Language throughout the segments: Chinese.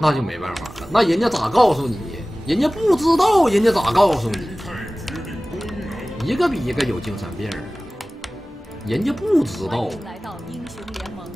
那就没办法了。那人家咋告诉你？人家不知道，人家咋告诉你？一个比一个有精神病儿，人家不知道。来到英雄联盟，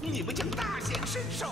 你们将大显身手。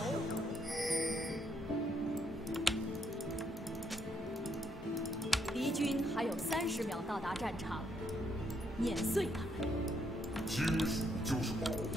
敌军还有三十秒到达战场，碾碎他们。金属就是保护。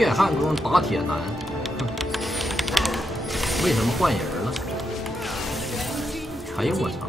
电焊工打铁男，哼，为什么换人了？哎呦我操！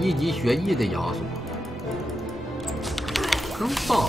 一级学艺的亚索，真棒，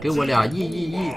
给我俩 E E E。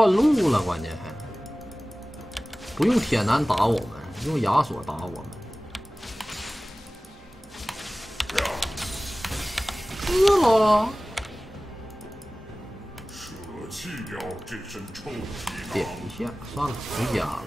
换路了，关键还不用铁男打我们，用亚索打我们。饿了，舍弃掉这身臭皮囊。点一下，算了，回家了。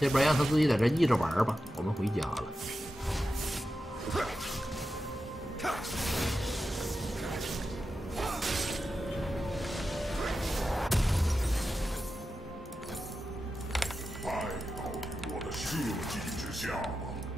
这边让他自己在这倚着玩吧，我们回家了。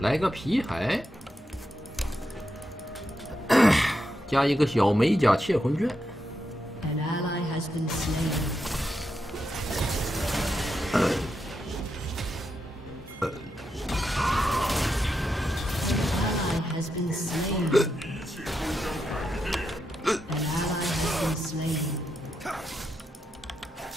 来个皮海，加一个小美甲窃魂卷。An ally has been slain.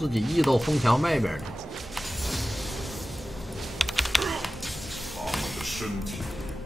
自己溢到风墙外边了。他们的身体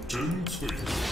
真脆弱。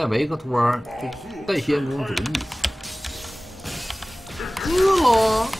在维克托就带先锋主义。饿了，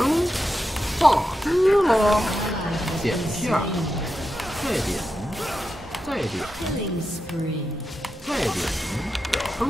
嗯，点一下，再点，再点，再点，嗯，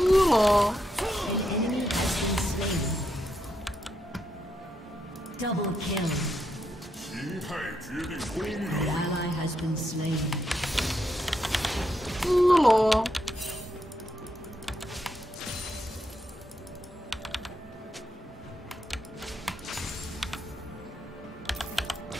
饿了。Double kill. 形态决定功能。ally has been slain. 饿了。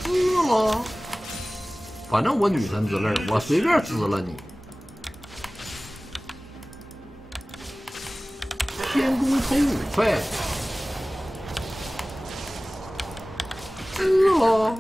饿了。反正我女神之泪，我随便支了你。天宫充五费是了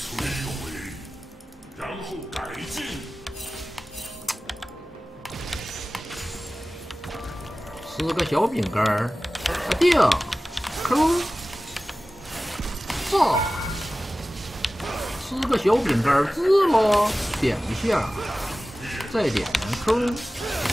摧毁然后改进吃个小饼干儿。定可恶坐吃个小饼干，滋了，点一下，再点 Q，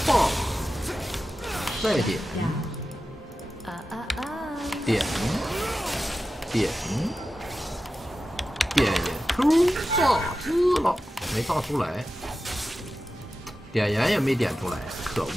炸，再点！点点点眼 Q 炸滋了，没炸出来，点燃也没点出来，可恶！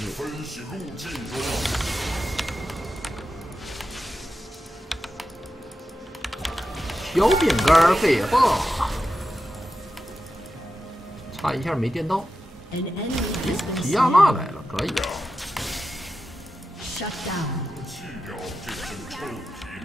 小饼干儿给吧，差一下没电到。迪亚娜来了，可以。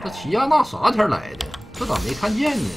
这齐亚娜啥天来的？这咋没看见呢？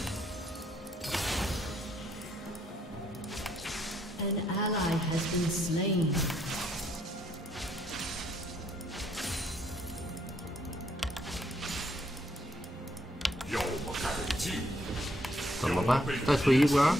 怎么办？再推一波。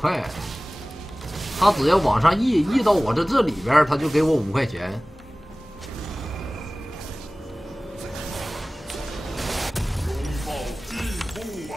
快。他只要往上溢，溢到我这这里边，他就给我五块钱。拥抱进步吧！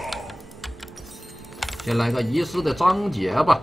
先来个遗失的章节吧。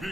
将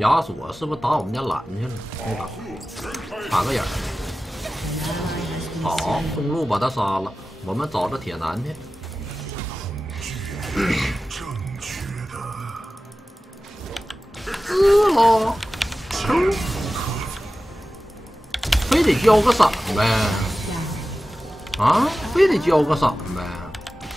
亚索是不是打我们家蓝去了？没打，打个眼儿。好中路把他杀了，我们找着铁男去。正确的。滋喽非得交个闪呗？啊，非得交个闪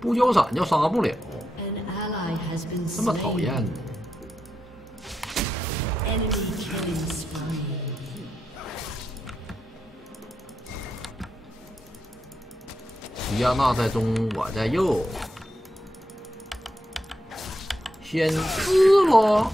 不交闪就杀不了，这么讨厌呢？迪亚娜在中，我在右，先滋了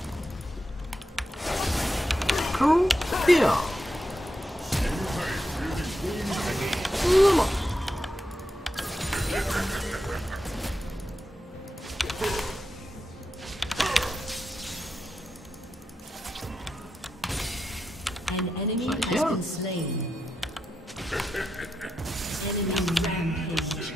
，Q 掉，滋了。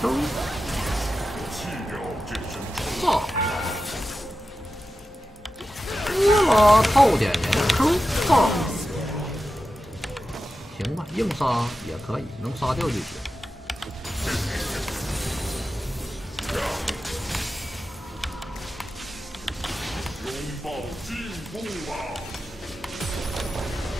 ？Q 弃掉这身臭炸，滋了，套点人 Q 炸。行吧，硬杀也可以，能杀掉就行。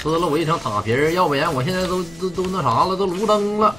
吃了我一层塔皮儿，要不然我现在都都都那啥了，都卢登了。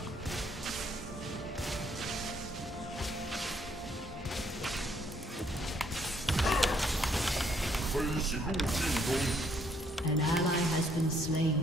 分析.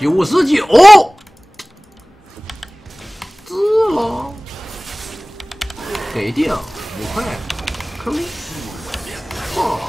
九十九，定五块，坑，啊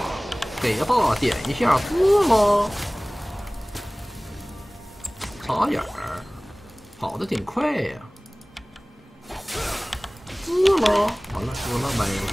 给个大点一下，滋了，眨眼儿，跑的挺快呀，滋了，完了，滋了没了，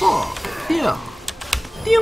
炸，定，叮，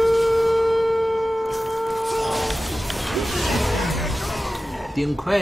丁快，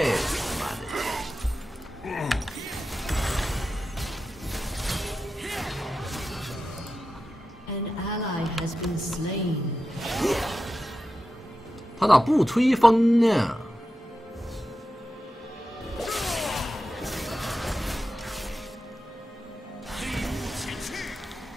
他咋不吹风呢？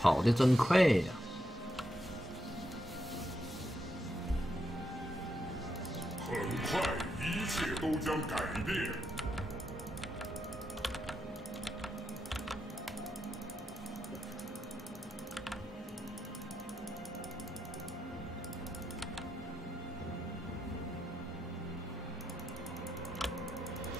跑的真快呀！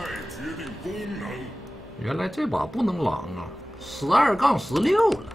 态决定功能原来这把不能狼啊，十二杠十六了。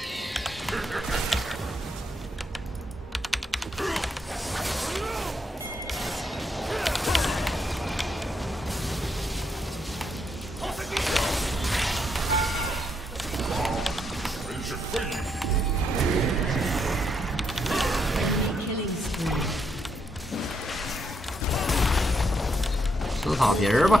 人吧。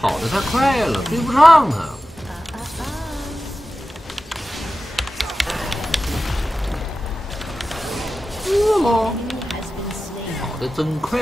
跑得太快了，追不上他。是？跑得真快。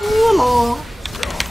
是吗？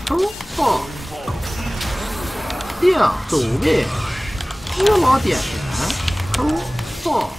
真棒。走位，芝麻？点燃，抽放，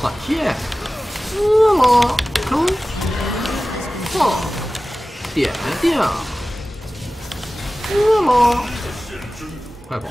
闪现，是吗？抽放，点定，是吗？快跑！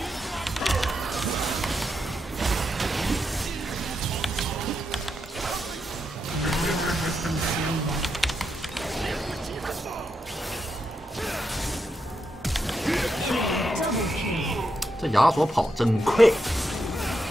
亚索跑真快，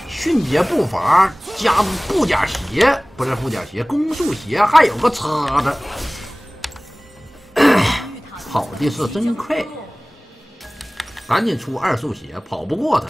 迅捷步伐加布甲鞋，不是布甲鞋，攻速鞋，还有个叉子，跑的是真快。赶紧出二速鞋，跑不过他。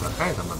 可太他妈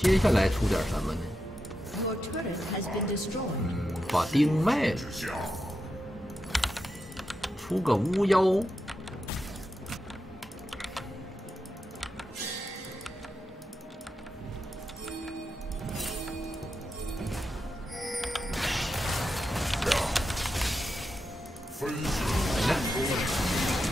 接下来出点什么呢？嗯，把钉卖了，出个巫妖。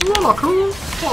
出了坑，啊！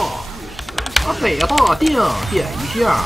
啊！哎，大定点一下，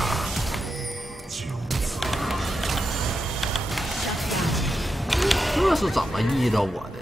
这是怎么遇着我的？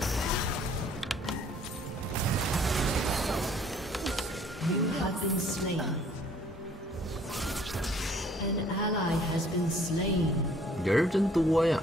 人真多呀！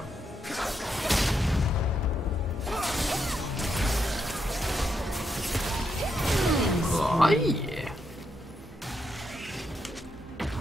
可以，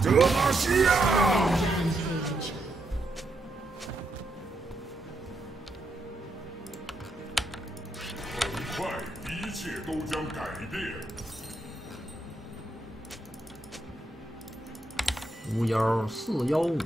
德玛西亚。很快，一切都将改变。巫妖四幺五，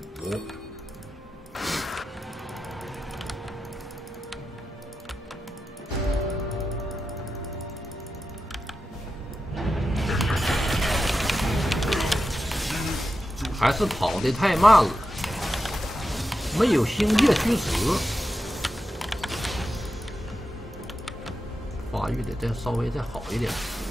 还是跑的太慢了，没有星界驱使，发育的再稍微再好一点。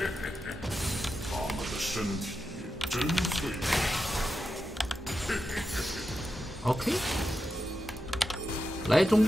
他们的身体真脆弱。 OK，来中，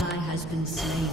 Ally has been slain.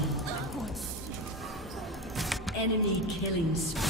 Enemy killing spree.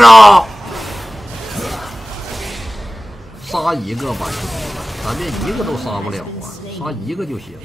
着？杀一个吧，兄弟们，咱这一个都杀不了啊，杀一个就行。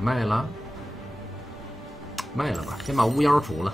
卖了，卖了吧，先把巫妖除了。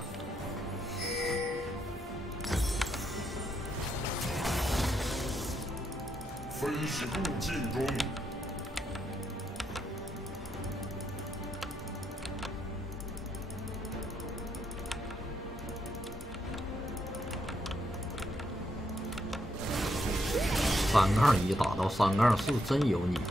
三杠四，真有你的！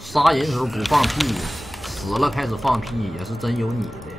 杀人时候不放屁，死了开始放屁，也是真有你的。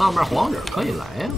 上面黄点可以来呀、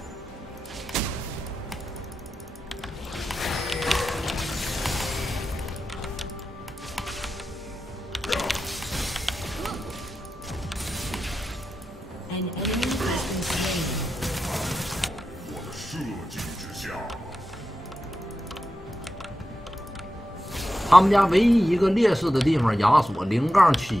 他们家唯一一个劣势的地方，亚索零杠七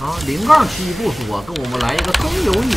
啊，零杠七不说，跟我们来一个真有你，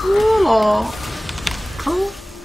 是喽，坑。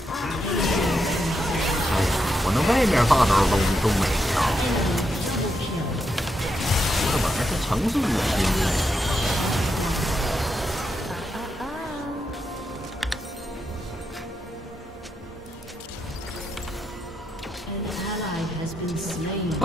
哎呀，我那外面大招都都没了，这玩意儿是城市入侵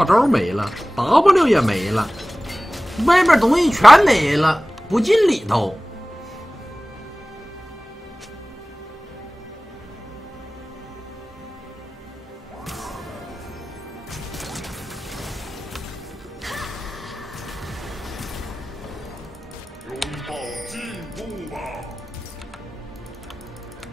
大招没了，W 也没了，外面东西全没了，不进里头。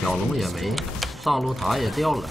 小龙也没，上路塔也掉了，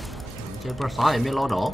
这波啥也没捞着。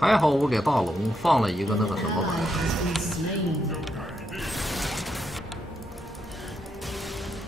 还好我给大龙放了一个那个什么玩意儿.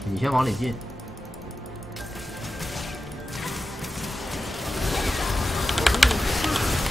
你先往里进。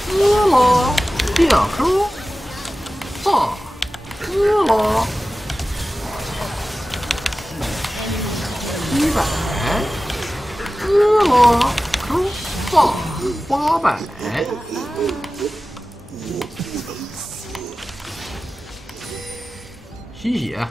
滋啦，两口，炸，滋啦，一百，滋啦，口，炸，八百。吸血。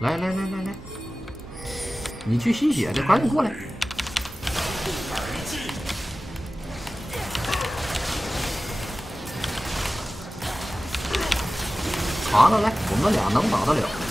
来来来来来，你去吸血的，赶紧过来。好了来，我们俩能打得了。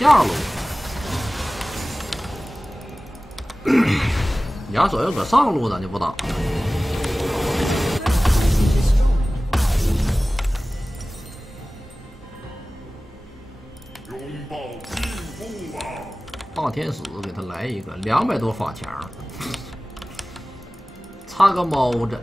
下路。亚索要搁上路，咱就不打了。拥抱进步吧！大天使给他来一个两百多法强，差个猫子。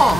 啦，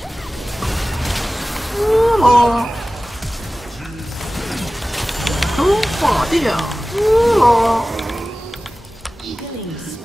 炸！滋啦，出法电，滋啦，Killing spree.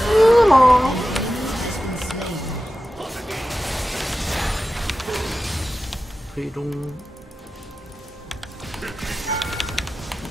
滋啦。Has been slain. 黑中，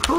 抠，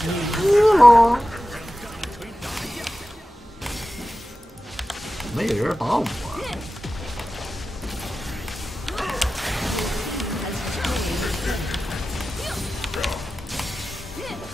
大电，抠，滋啦。没有人打我，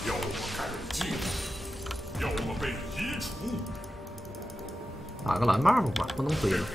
要么改进，要么被移除。打个蓝 buff 吧，不能推了。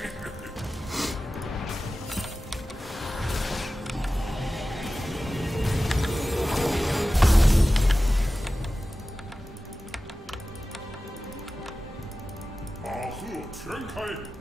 全开！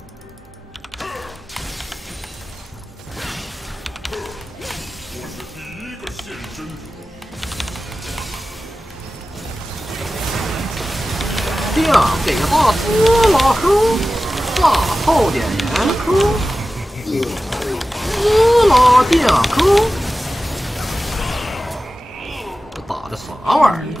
打的啥玩意儿？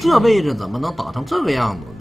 这辈子怎么能打成这个样子呢？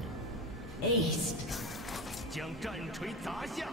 将战锤砸下。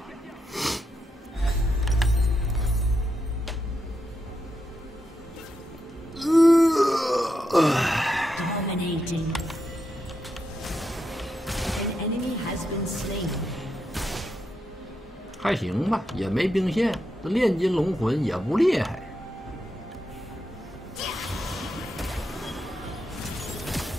还行吧，也没兵线，这炼金龙魂也不厉害。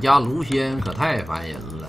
加卢仙可太烦人了，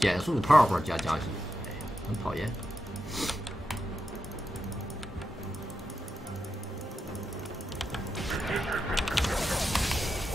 减速泡泡加加血，哎，很讨厌。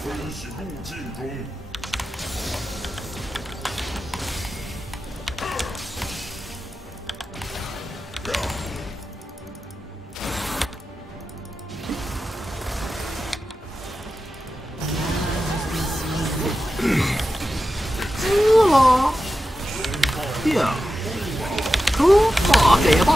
分析路径中，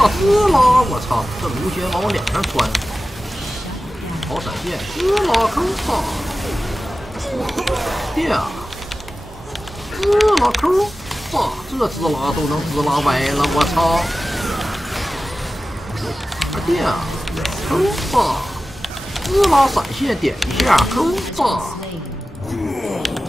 滋啦！我操，这卢仙往我脸上穿，好闪现，滋啦 Q 大，电，滋啦 Q 大，这滋啦都能滋啦歪了，我操！电，Q 大，滋啦闪现点一下，Q 大。Slain.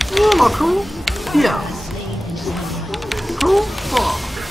滋啦 Q 变 Q 大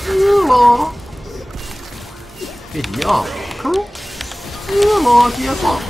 滋啦，别急啊，Q 滋啦接上，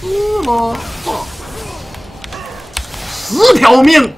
滋啦大，十条命，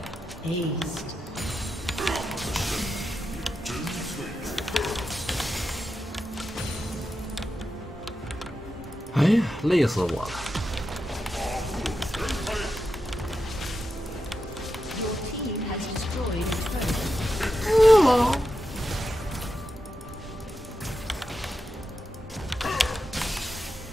哎呀，累死我了。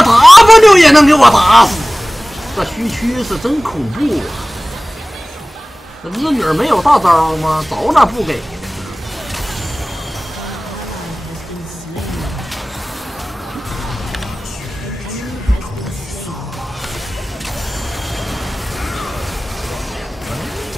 一个 W 也能给我打死，这虚区是真恐怖啊！这日女没有大招吗？早咋不给呢？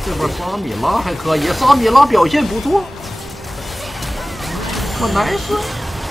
这波沙米拉还可以，沙米拉表现不错。我 nice，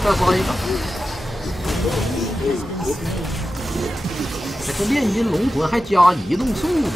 再刷一个。哎，这炼金龙魂还加移动速度。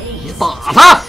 你打他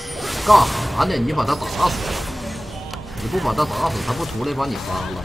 干啥呢？你把他打死，你不把他打死，他不出来把你杀了吗.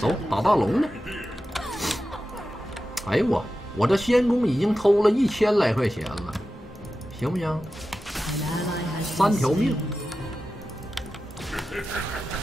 走，打大龙呢。哎呦我，我这仙宫已经偷了一千来块钱了，行不行三条命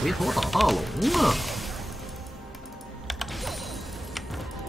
回头打大龙啊！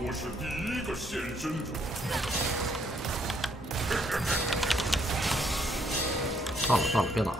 我是第一个现身者。算了算了，别打了。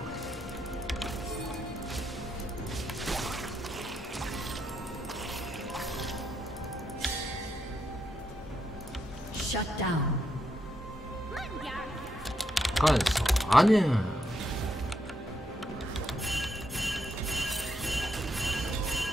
干啥呢？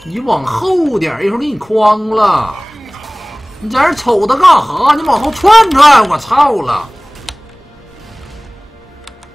你往后点，一会儿给你框了。你在这瞅他干啥？你往后窜窜！我操了，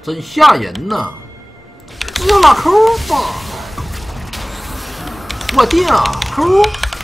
真吓人呐！滋啦扣吧，我定扣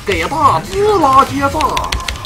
给大滋啦接炸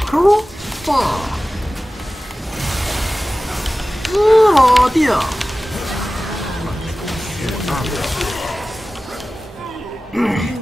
扣炸。司马定我嗯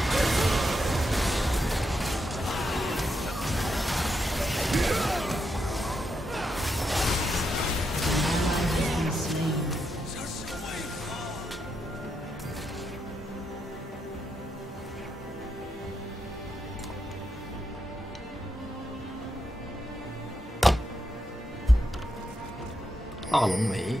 大龙没，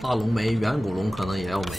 大龙没，远古龙可能也要没。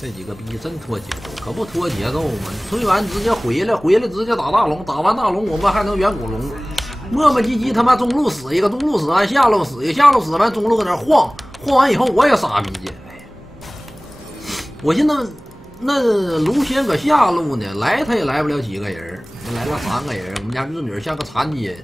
这几个逼真拖节奏，可不拖节奏吗？纯元直接回来，回来直接打大龙，打完大龙我们还能远古龙，磨磨唧唧他妈中路死一个，中路死完下路死一个，下路死完中路搁那晃，晃完以后我也傻逼，我寻思那卢仙搁下路呢，来他也来不了几个人，来了三个人，我们家日女像个残疾人。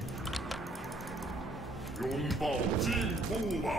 拥抱进步吧